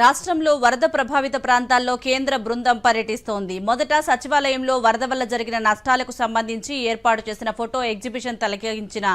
రాష్ట్రంలో వరద ప్రభావిత ప్రాంతాల్లో కేంద్ర బృందం పర్యటిస్తోంది. మొదట సచివాలయంలో వరద వల్ల జరిగిన నష్టాలకు సంబంధించి ఏర్పాటు చేసిన ఫోటో ఎగ్జిబిషన్ తొలగించిన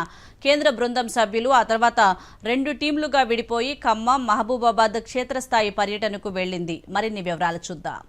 కేంద్ర బృందం సభ్యులు ఆ తర్వాత రెండు టీంలుగా విడిపోయి ఖమ్మం మహబూబాబాద్ క్షేత్రస్థాయి పర్యటనకు వెళ్ళింది మరిన్ని వివరాలు చూద్దాం.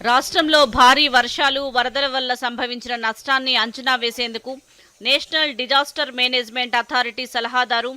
రాష్ట్రంలో భారీ వర్షాలు వరదల వల్ల సంభవించిన నష్టాన్ని అంచనా వేసేందుకు నేషనల్ డిజాస్టర్ మేనేజ్మెంట్ అథారిటీ సలహాదారు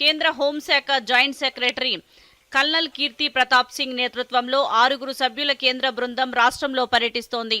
కేంద్ర హోంశాఖ joint secretary colonel Kirti Pratap Singh నేతృత్వంలో ఆరుగురు సభ్యుల కేంద్ర బృందం రాష్ట్రంలో పర్యటిస్తోంది.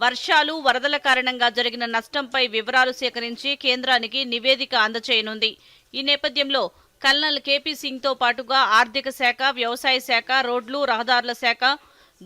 వర్షాలు వరదల కారణంగా జరిగిన నష్టంపై వివరాలు సేకరించి కేంద్రానికి నివేదిక అందచేయనుంది. ఈ నేపథ్యంలో కల్నల్ కేపీ సింగ్తో పాటుగా ఆర్థిక శాఖ వ్యవసాయ శాఖ రోడ్లు రహదారుల శాఖ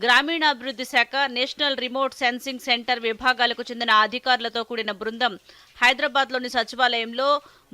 గ్రామీణాభివృద్ధి శాఖ నేషనల్ రిమోట్ సెన్సింగ్ సెంటర్ విభాగాలకు చెందిన అధికారులతో కూడిన బృందం హైదరాబాద్లోని సచివాలయంలో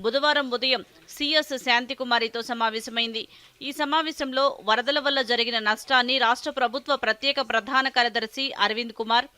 బుధవారం ఉదయం సిఎస్ శాంతికుమారితో సమావేశమైంది. ఈ సమావేశంలో వరదల వల్ల జరిగిన నష్టాన్ని రాష్ట్ర ప్రభుత్వ ప్రత్యేక ప్రధాన కార్యదర్శి అరవింద్ కుమార్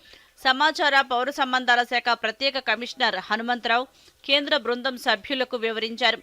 సమాచార పౌర సంబంధాల శాఖ ప్రత్యేక కమిషనర్ హనుమంతరావు కేంద్ర బృందం సభ్యులకు వివరించారు.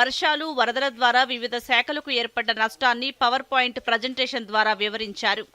వర్షాలు వరదల ద్వారా వివిధ శాఖలకు ఏర్పడ్డ నష్టాన్ని పవర్ పాయింట్ ప్రజెంటేషన్ ద్వారా వివరించారు.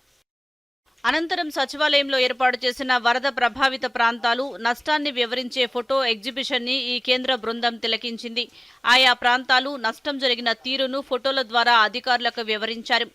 అనంతరం సచివాలయంలో ఏర్పాటు చేసిన వరద ప్రభావిత ప్రాంతాలు నష్టాన్ని వివరించే ఫోటో ఎగ్జిబిషన్ని ఈ కేంద్ర బృందం తిలకించింది. ఆయా ప్రాంతాలు నష్టం జరిగిన తీరును ఫోటోల ద్వారా అధికారులకు వివరించారు.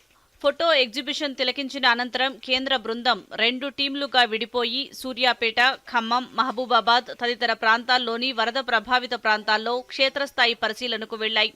ఫోటో ఎగ్జిబిషన్ తిలకించిన అనంతరం కేంద్ర బృందం రెండు టీంలుగా విడిపోయి సూర్యాపేట ఖమ్మం మహబూబాబాద్ తదితర ప్రాంతాల్లోని వరద ప్రభావిత ప్రాంతాల్లో క్షేత్రస్థాయి పరిశీలనకు వెళ్ళాయి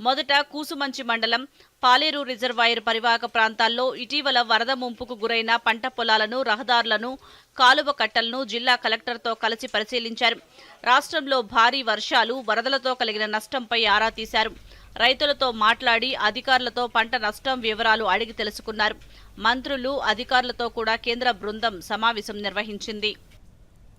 మొదట కూసుమంచి మండలం పాలేరు రిజర్వాయర్ పరివాహక ప్రాంతాల్లో ఇటీవల వరద ముంపుకు గురైన పంట పొలాలను రహదారులను కాలువ కట్టలను జిల్లా కలెక్టర్తో కలిసి పరిశీలించారు. రాష్ట్రంలో భారీ వర్షాలు వరదలతో కలిగిన నష్టంపై ఆరా తీశారు. రైతులతో మాట్లాడి అధికారులతో పంట నష్టం వివరాలు అడిగి తెలుసుకున్నారు. మంత్రులు అధికారులతో కూడా కేంద్ర బృందం సమావేశం నిర్వహించింది.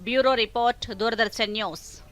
Bureau report Doordarshan news.